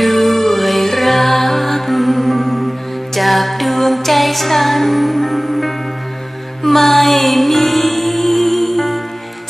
ด้วยรัก จากดวงใจฉัน ไม่มี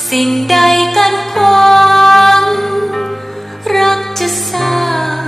สิ่งใดกันขวางรักจะสร้าง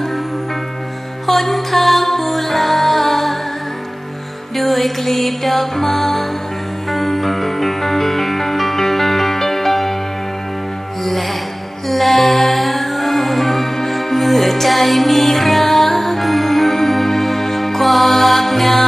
หนทางผู้ลาด้วยกลีบดอกไม้และแล้ว อใจมีรักควากน้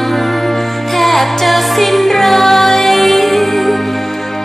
ำแทบจะสิ้นไร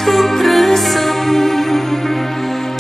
ทุกหรือสุข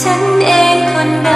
ฉันเองคนใด